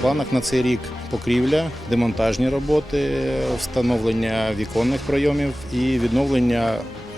планах на цей рік покрівля, демонтажні роботи, встановлення віконних пройомів і відновлення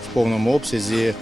в повному обсязі е,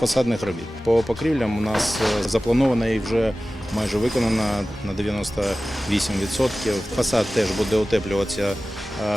фасадних робіт. По покрівлям у нас е, запланована і вже майже виконана на 98%. Фасад теж буде утеплюватися е,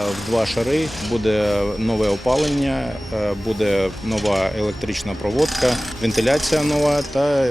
в два шари, буде нове опалення, е, буде нова електрична проводка, вентиляція нова та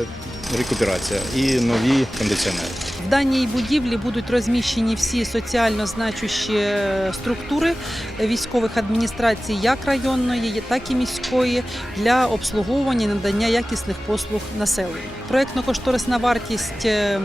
рекуперація і нові кондиціонери. В даній будівлі будуть розміщені всі соціально значущі е, структури військових адміністрацій, як районної, так і міської, для обслуговування і надання якісних послуг населенню. Проєктно-кошторисна вартість. Е,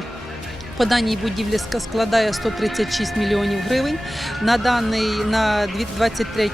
По даній будівлі складає 136 мільйонів гривень. На даний на 2023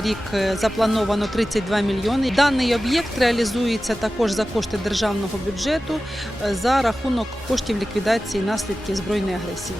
рік е, заплановано 32 мільйони. Даний об'єкт реалізується також за кошти державного бюджету е, за рахунок коштів ліквідації наслідків збройної агресії.